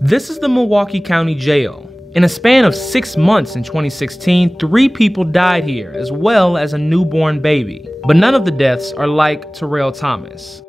This is the Milwaukee County Jail. In a span of six months in 2016, three people died here, as well as a newborn baby. But none of the deaths are like Terrill Thomas.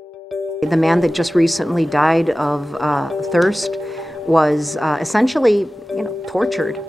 The man that just recently died of uh, thirst was uh, essentially, you know, tortured.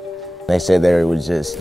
They said there it was just,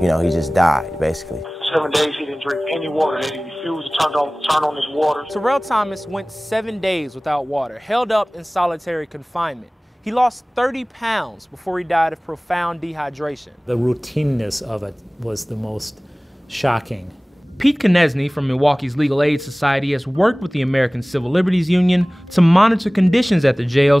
you know, he just died, basically. Seven days he didn't drink any water. He refused to turn on, turn on his water. Terrill Thomas went seven days without water, held up in solitary confinement. He lost 30 pounds before he died of profound dehydration. The routineness of it was the most shocking. Pete Koneazny from Milwaukee's Legal Aid Society has worked with the American Civil Liberties Union to monitor conditions at the jail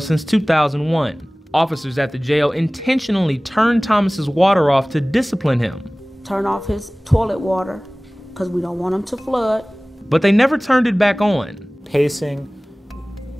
since 2001. Officers at the jail intentionally turned Thomas's water off to discipline him. Turn off his toilet water because we don't want him to flood. But they never turned it back on. Pacing,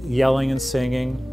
yelling and singing,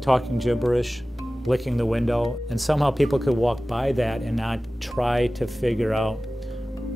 talking gibberish, licking the window, and somehow people could walk by that and not try to figure out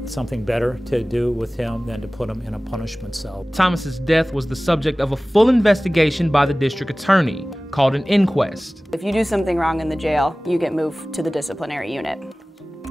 something better to do with him than to put him in a punishment cell. Thomas's death was the subject of a full investigation by the district attorney called an inquest. If you do something wrong in the jail, you get moved to the disciplinary unit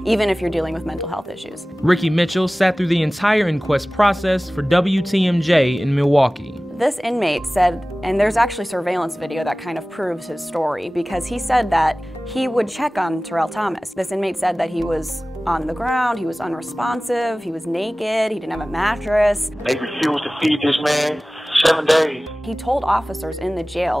even if you're dealing with mental health issues. Ricky Mitchell sat through the entire inquest process for WTMJ in Milwaukee. This inmate said, and there's actually surveillance video that kind of proves his story, because he said that he would check on Terrill Thomas. This inmate said that he was on the ground, he was unresponsive, he was naked, he didn't have a mattress. They refused to feed this man seven days. He told officers in the jail,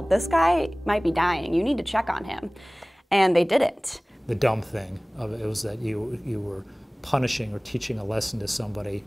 this guy might be dying, you need to check on him. And they didn't. The dumb thing of it was that you, you were punishing or teaching a lesson to somebody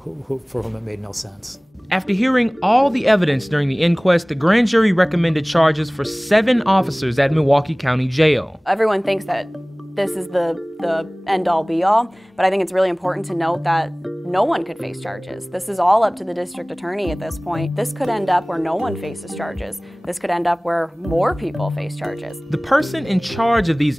who, who, for whom it made no sense. After hearing all the evidence during the inquest, the grand jury recommended charges for seven officers at Milwaukee County Jail. Everyone thinks that this is the, the end all be all, but I think it's really important to note that no one could face charges. This is all up to the district attorney at this point. This could end up where no one faces charges. This could end up where more people face charges. The person in charge of these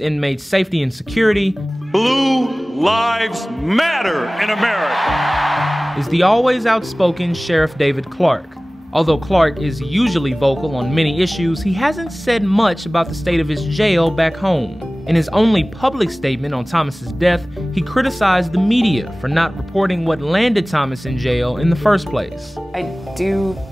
inmates' safety and security Blue Lives Matter in America is the always outspoken Sheriff David Clarke. Although Clarke is usually vocal on many issues, he hasn't said much about the state of his jail back home. In his only public statement on Thomas's death, he criticized the media for not reporting what landed Thomas in jail in the first place. I do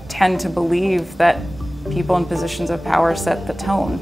tend to believe that people in positions of power set the tone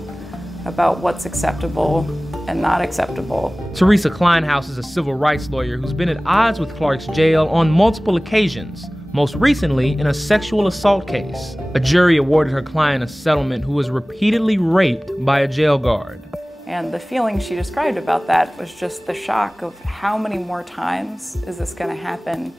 about what's acceptable and not acceptable. Teresa Kleinhaus is a civil rights lawyer who's been at odds with Clarke's jail on multiple occasions, most recently in a sexual assault case. A jury awarded her client a settlement who was repeatedly raped by a jail guard. And the feeling she described about that was just the shock of how many more times is this going to happen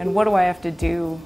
and what do I have to do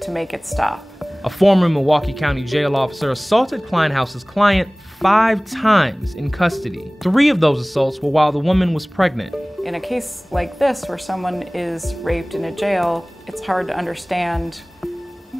to make it stop? A former Milwaukee County jail officer assaulted Kleinhaus's client five times in custody. Three of those assaults were while the woman was pregnant. In a case like this, where someone is raped in a jail, it's hard to understand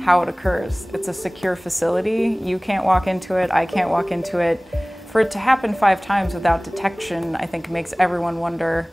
how it occurs. It's a secure facility. You can't walk into it, I can't walk into it. For it to happen five times without detection, I think makes everyone wonder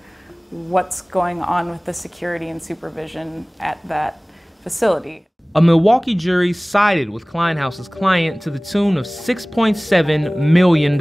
what's going on with the security and supervision at that facility. A Milwaukee jury sided with Kleinhaus's client to the tune of $6.7 million.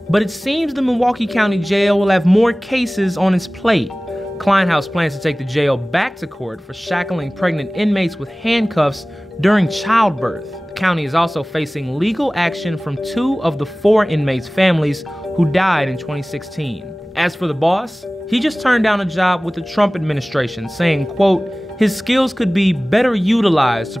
But it seems the Milwaukee County Jail will have more cases on its plate. Kleinhaus plans to take the jail back to court for shackling pregnant inmates with handcuffs during childbirth. The county is also facing legal action from two of the four inmates' families who died in 2016. As for the boss, he just turned down a job with the Trump administration, saying, quote, his skills could be better utilized to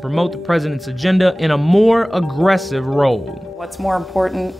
promote the president's agenda in a more aggressive role. What's more important,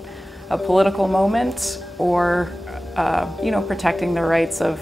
a political moment or, uh, you know, protecting the rights of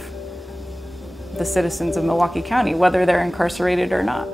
the citizens of Milwaukee County, whether they're incarcerated or not?